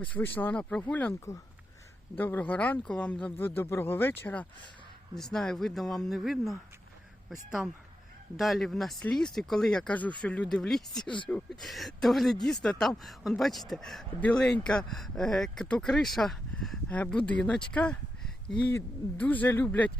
Ось вийшла на прогулянку. Доброго ранку, вам доброго вечора. Не знаю, видно вам не видно. Ось там далі в нас ліс. І коли я кажу, що люди в лісі живуть, то вони дійсно там, он, бачите, біленька е, то криша е, будиночка. І дуже люблять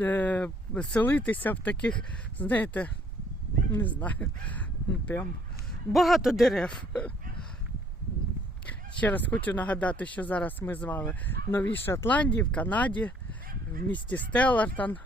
е, селитися в таких, знаєте, не знаю, ну, прям багато дерев. Ще раз хочу нагадати, що зараз ми з вами в Новій Шотландії, в Канаді, в місті Стеллартон.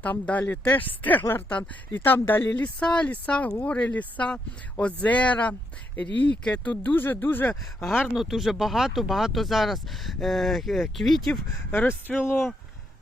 Там далі теж Стеллартон. І там далі ліса, ліса, гори, ліса, озера, ріки. Тут дуже-дуже гарно, дуже багато, багато зараз е, е, квітів розцвіло.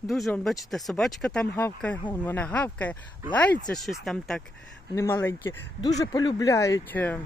Дуже, он, бачите, собачка там гавкає, вон вона гавкає, лається щось там так, вони маленькі. Дуже полюбляють е,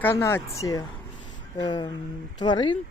канадці тварин.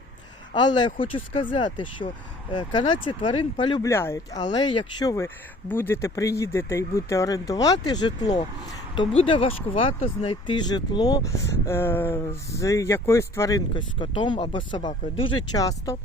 Але хочу сказати, що е, канадці тварин полюбляють. Але якщо ви будете приїдете і будете орендувати житло, то буде важкувато знайти житло е, з якоюсь тваринкою, з котом або собакою. Дуже часто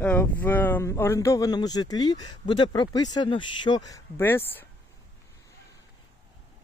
е, в орендованому житлі буде прописано, що без,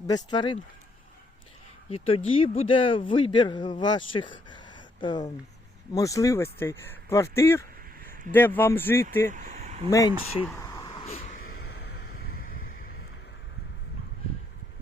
без тварин. І тоді буде вибір ваших можливостей квартир, де б вам жити менший.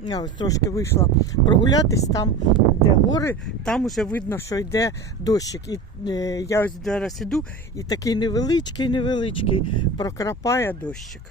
Я ось трошки вийшла прогулятись там, де гори, там вже видно, що йде дощик. І е, я ось зараз іду, і такий невеличкий, невеличкий прокрапає дощик.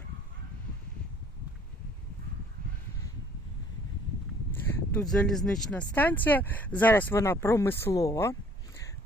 Тут залізнична станція, зараз вона промислова.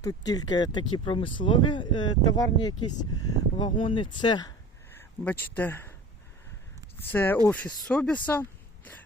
Тут тільки такі промислові е, товарні якісь вагони. Це, бачите, це офіс Собіса.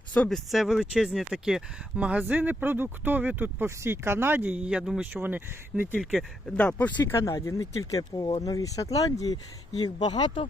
Собіс це величезні такі магазини продуктові тут по всій Канаді. І я думаю, що вони не тільки да, по всій Канаді, не тільки по Новій Шотландії, їх багато.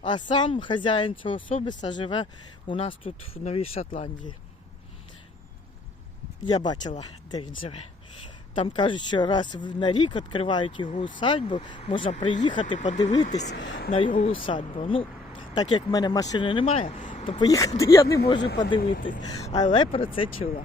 А сам хазяїн цього Собіса живе у нас тут в Новій Шотландії. Я бачила, де він живе. Там кажуть, що раз на рік відкривають його усадьбу, можна приїхати, подивитись на його усадьбу. Ну, так як в мене машини немає, то поїхати я не можу подивитись. Але про це чула.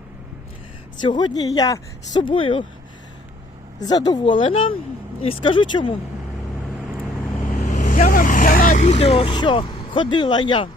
Сьогодні я з собою задоволена і скажу чому. Я вам зняла відео, що ходила я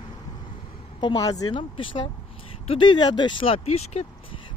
по магазинам, пішла. Туди я дійшла пішки.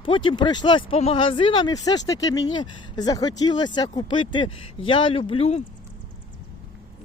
Потім пройшлась по магазинам і все ж таки мені захотілося купити. Я люблю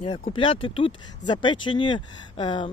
е, купляти тут запечені е,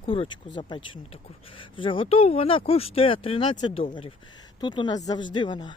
курочку запечену таку. Вже готову, вона коштує 13 доларів. Тут у нас завжди вона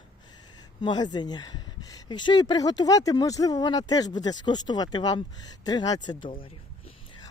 в магазині. Якщо її приготувати, можливо, вона теж буде скоштувати вам 13 доларів.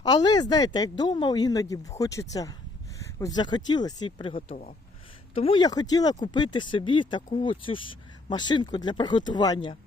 Але, знаєте, як вдома іноді хочеться, ось захотілося і приготував. Тому я хотіла купити собі таку цю ж машинку для приготування.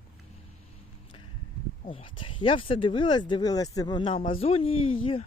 От. Я все дивилась, дивилась на Амазоні її.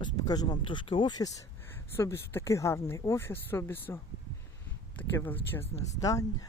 Ось покажу вам трошки офіс Собісу. Такий гарний офіс Собісу. Таке величезне здання.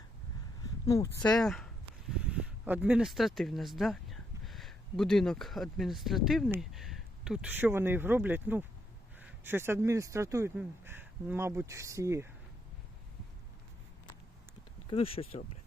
Ну, це адміністративне здання. Будинок адміністративний. Тут що вони роблять? Ну, щось адміністратують, мабуть, всі ну, щось роблять.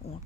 От.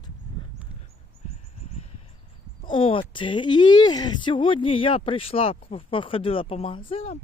От. І сьогодні я прийшла, походила по магазинам.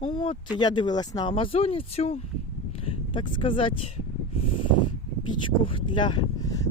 От, я дивилась на Амазоні цю, так сказати, пічку для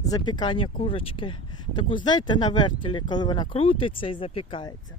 запікання курочки. Таку, знаєте, на вертелі, коли вона крутиться і запікається.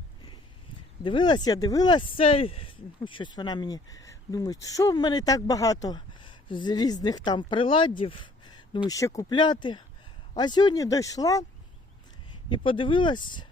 Дивилась, я дивилася, ну, щось вона мені думає, що в мене так багато з різних там приладів, думаю, ще купляти. А сьогодні дійшла і подивилась,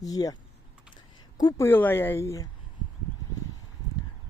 є. Купила я її.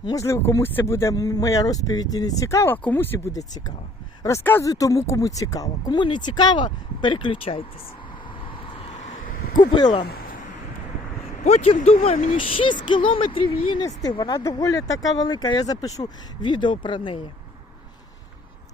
Можливо, комусь це буде моя розповідь і не цікава, комусь і буде цікава. Розказую тому, кому цікаво. Кому не цікаво, переключайтесь. Купила. Потім думаю, мені 6 кілометрів її нести. Вона доволі така велика. Я запишу відео про неї.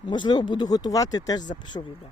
Можливо, буду готувати, теж запишу відео.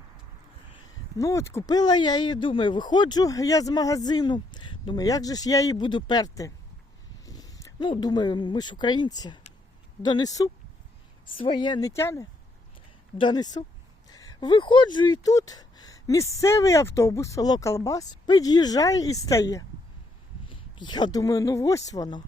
Ну от купила я її, думаю, виходжу я з магазину. Думаю, як же ж я її буду перти? Ну, думаю, ми ж українці. Донесу. Своє не тяне. Донесу. Виходжу і тут місцевий автобус, локалбас, під'їжджає і стає. Я думаю, ну ось воно.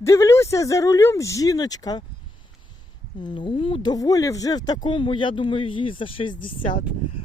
Дивлюся за рулем жіночка. Ну, доволі вже в такому, я думаю, їй за 60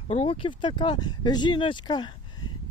років така жіночка.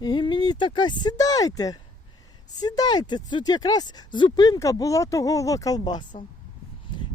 І мені така, сідайте, сідайте. Тут якраз зупинка була того локалбаса.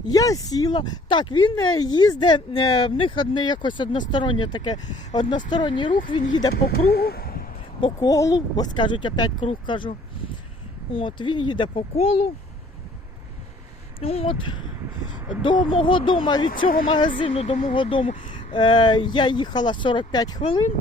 Я сіла. Так, він е, їздить, е, в них одне якось одностороннє таке, односторонній рух, він їде по кругу, по колу, бо скажуть, опять круг кажу. От, він їде по колу. От, до мого дому, від цього магазину до мого дому е, я їхала 45 хвилин,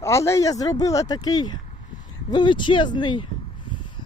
але я зробила такий величезний,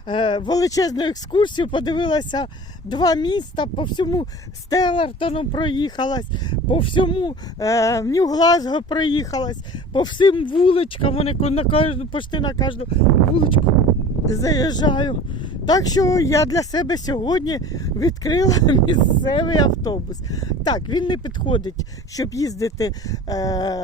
е, величезну екскурсію, подивилася два міста, по всьому Стеллартону проїхалась, по всьому е, Нью-Глазго проїхалась, по всім вуличкам, вони на кожну, почти на кожну вуличку заїжджаю. Так що я для себе сьогодні відкрила місцевий автобус. Так, він не підходить, щоб їздити е,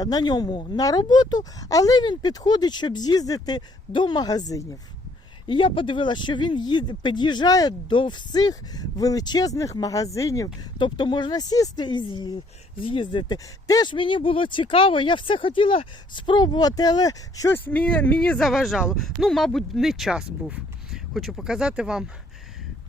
на ньому на роботу, але він підходить, щоб з'їздити до магазинів. І я подивилася, що він їде, під'їжджає до всіх величезних магазинів. Тобто можна сісти і з'їздити. Теж мені було цікаво, я все хотіла спробувати, але щось мені заважало. Ну, мабуть, не час був. Хочу показати вам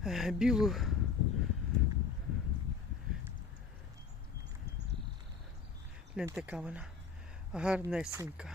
е, білу. Гляньте, така вона гарнесенька.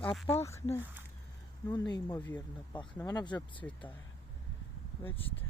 А пахне, ну неймовірно пахне. Вона вже обцвітає. Бачите?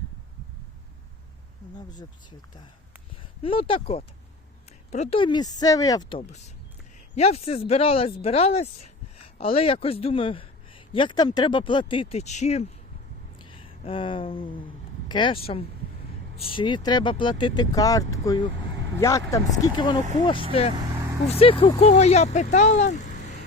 Вона вже обцвітає. Ну так от, про той місцевий автобус. Я все збиралась, збиралась, але якось думаю, як там треба платити, чи е, кешем, чи треба платити карткою, як там, скільки воно коштує. У всіх, у кого я питала,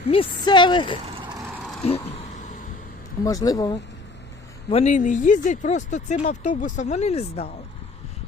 місцевих, можливо, вони не їздять просто цим автобусом, вони не знали.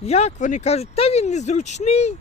Як вони кажуть, та він незручний,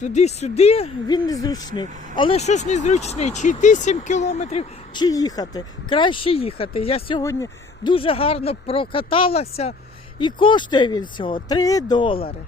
туди-сюди він незручний. Але що ж незручний? Чи йти 7 кілометрів, чи їхати? Краще їхати. Я сьогодні дуже гарно прокаталася і коштує він всього 3 долари.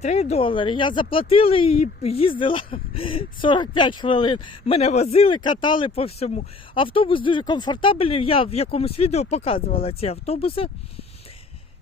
3 долари. Я заплатила і їздила 45 хвилин. Мене возили, катали по всьому. Автобус дуже комфортабельний. Я в якомусь відео показувала ці автобуси.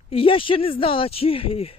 І я ще не знала, чи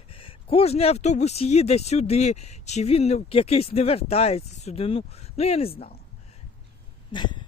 кожен автобус їде сюди, чи він якийсь не вертається сюди. Ну, ну я не знала.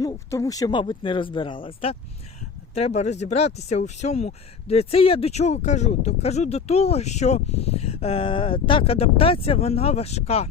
Ну, тому що, мабуть, не розбиралась. Так? Треба розібратися у всьому. Це я до чого кажу? То кажу до того, що е, так, адаптація вона важка,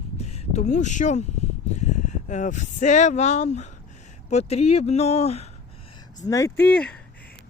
тому що е, все вам потрібно знайти,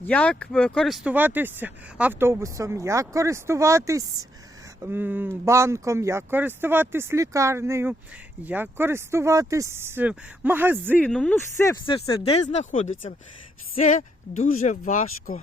як користуватись автобусом, як користуватись банком, як користуватись лікарнею, як користуватись е, магазином. Ну, все, все, все, де знаходиться. Все дуже важко.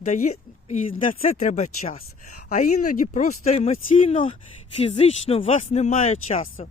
Дає, і на це треба час. А іноді просто емоційно, фізично у вас немає часу.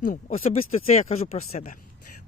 Ну, особисто це я кажу про себе.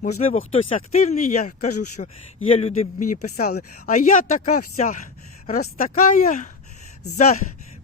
Можливо, хтось активний, я кажу, що є люди мені писали, а я така вся розтакая, за...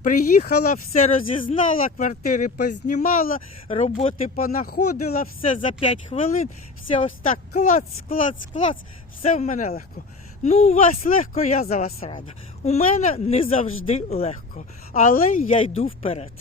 приїхала, все розізнала, квартири познімала, роботи понаходила, все за 5 хвилин, все ось так клац, клац, клац, все в мене легко. Ну, у вас легко, я за вас рада. У мене не завжди легко, але я йду вперед.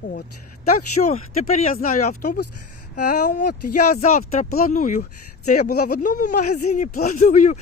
От. Так що тепер я знаю автобус. От я завтра планую. Це я була в одному магазині, планую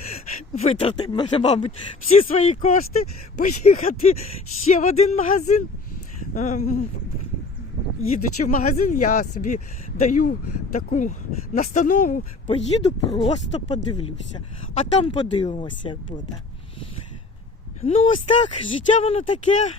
витратити, мабуть, всі свої кошти, поїхати ще в один магазин. Ем, Їдучи в магазин, я собі даю таку настанову, поїду, просто подивлюся. А там подивимося, як буде. Ну, ось так, життя воно таке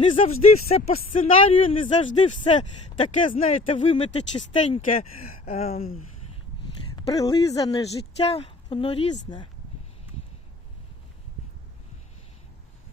не завжди все по сценарію, не завжди все таке, знаєте, вимите чистеньке, ем, прилизане життя, воно різне.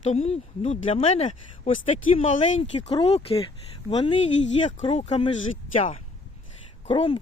Тому ну, для мене ось такі маленькі кроки, вони і є кроками життя,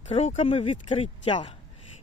кроками відкриття.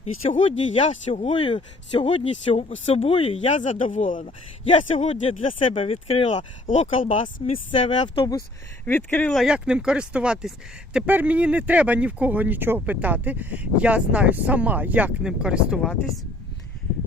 І сьогодні я сьогодні, сьогодні собою я задоволена. Я сьогодні для себе відкрила локалбас, місцевий автобус, відкрила, як ним користуватись. Тепер мені не треба ні в кого нічого питати. Я знаю сама, як ним користуватись.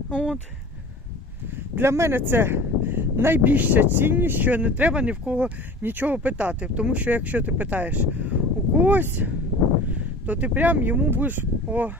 От. Для мене це найбільша цінність, що не треба ні в кого нічого питати. Тому що якщо ти питаєш у когось, то ти прям йому будеш по,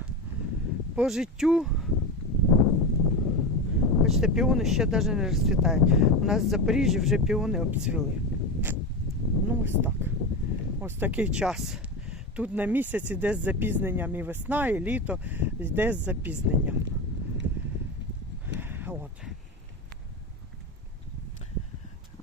по життю. Бачите, піони ще навіть не розцвітають. У нас в Запоріжжі вже піони обцвіли. Ну, ось так. Ось такий час. Тут на місяць іде з запізненням і весна, і літо йде з запізненням. От.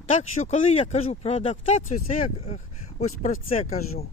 Так що, коли я кажу про адаптацію, це я е, ось про це кажу.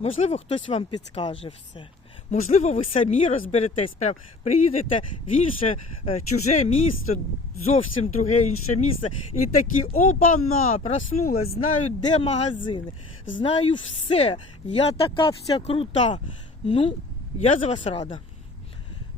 Можливо, хтось вам підскаже все. Можливо, ви самі розберетесь, прям приїдете в інше е, чуже місто, зовсім друге інше місце, і такі опана, проснулась, знаю, де магазини, знаю все. Я така вся крута. Ну, я за вас рада.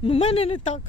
Ну, в мене не так.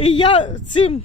І я цим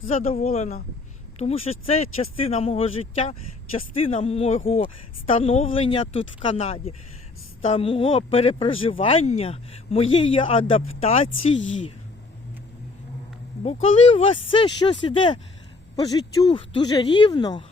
задоволена. Тому що це частина мого життя, частина мого становлення тут в Канаді, мого перепроживання, моєї адаптації. Бо коли у вас все щось іде по життю дуже рівно,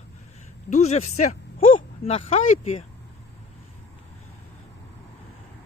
дуже все ху, на хайпі,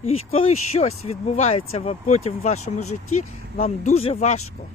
і коли щось відбувається потім в вашому житті, вам дуже важко,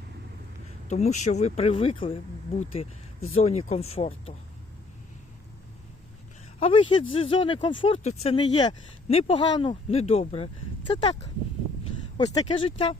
тому що ви привикли бути в зоні комфорту. А вихід з зони комфорту це не є ні погано, ні добре. Це так. Ось таке життя.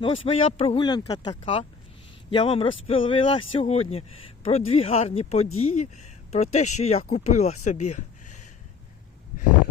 Ну, ось моя прогулянка така. Я вам розповіла сьогодні про дві гарні події, про те, що я купила собі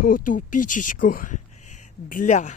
оту пічечку для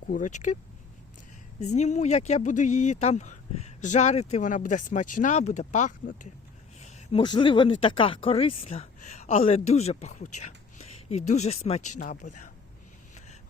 курочки. Зніму, як я буду її там жарити, вона буде смачна, буде пахнути. Можливо, не така корисна, але дуже пахуча і дуже смачна буде.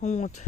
От.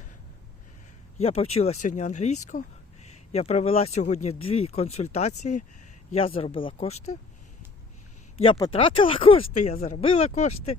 Я повчила сьогодні англійську. Я провела сьогодні дві консультації. Я заробила кошти. Я потратила кошти, я заробила кошти.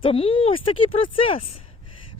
Тому ось такий процес.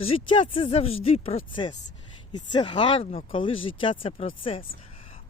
Життя це завжди процес. І це гарно, коли життя це процес,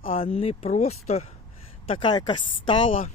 а не просто така якась стала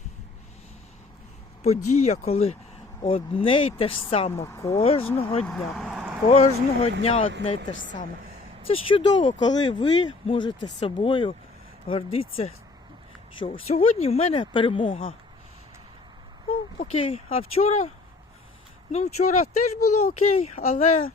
подія, коли одне й те ж саме кожного дня. Кожного дня одне й те ж саме. Це ж чудово, коли ви можете собою гордитися, що сьогодні в мене перемога. Ну, окей. А вчора? Ну, вчора теж було окей, але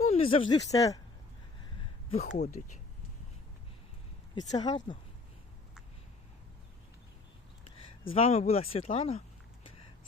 ну, не завжди все виходить. І це гарно. З вами була Світлана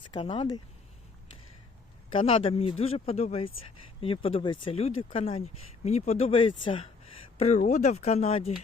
з Канади. Канада мені дуже подобається. Мені подобаються люди в Канаді. Мені подобається природа в Канаді.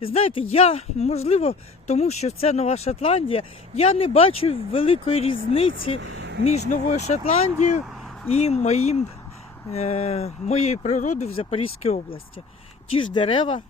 І знаєте, я, можливо, тому що це Нова Шотландія, я не бачу великої різниці між Новою Шотландією і моїм, е, моєю природою в Запорізькій області. Ті ж дерева,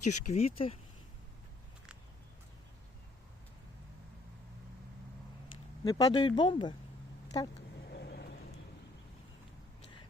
ті ж квіти. Не падають бомби? Так.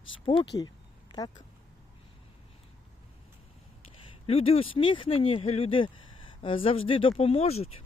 Спокій, так. Люди усміхнені, люди е, завжди допоможуть.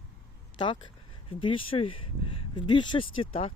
Так, в, більшої, в більшості так.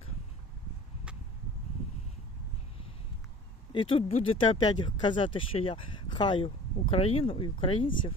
І тут будете опять казати, що я хаю Україну і українців.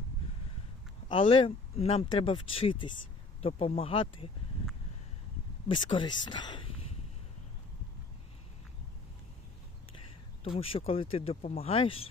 Але нам треба вчитись допомагати безкорисно. Тому що коли ти допомагаєш,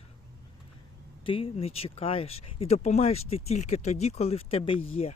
ти не чекаєш. І допомагаєш ти тільки тоді, коли в тебе є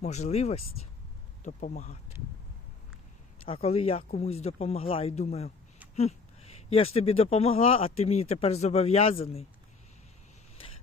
можливість допомагати. А коли я комусь допомогла і думаю, я ж тобі допомогла, а ти мені тепер зобов'язаний.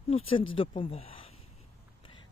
Ну, це не допомога.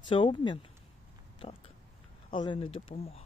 Це обмін, так, але не допомога.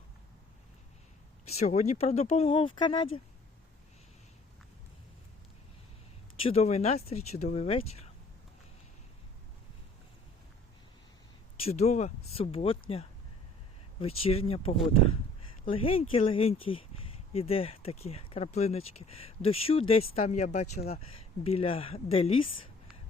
Сьогодні про допомогу в Канаді. Чудовий настрій, чудовий вечір. Чудова суботня, вечірня погода. Легенький-легенький іде такі краплиночки. Дощу десь там я бачила біля де ліс,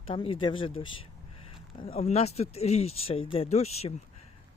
там іде вже дощ. В нас тут рідше йде дощ,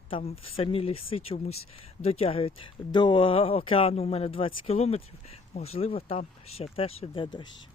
там в самі ліси чомусь дотягують. До океану у мене 20 кілометрів, можливо, там ще теж іде дощ.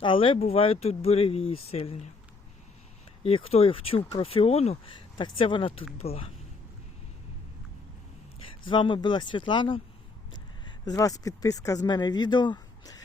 Але бувають тут буревії сильні. І хто їх чув про Фіону, так це вона тут була. З вами була Світлана. З вас підписка з мене відео.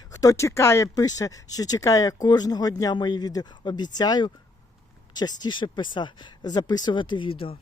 Хто чекає, пише, що чекає кожного дня мої відео, обіцяю частіше писа, записувати відео.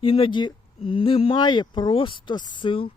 Іноді немає просто сил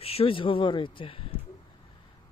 щось говорити.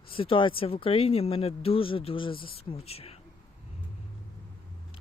Ситуація в Україні мене дуже-дуже засмучує.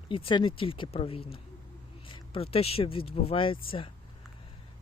І це не тільки про війну, про те, що відбувається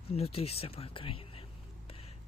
внутрі самої країни.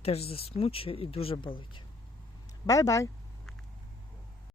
Теж засмучує і дуже болить. Бай-бай!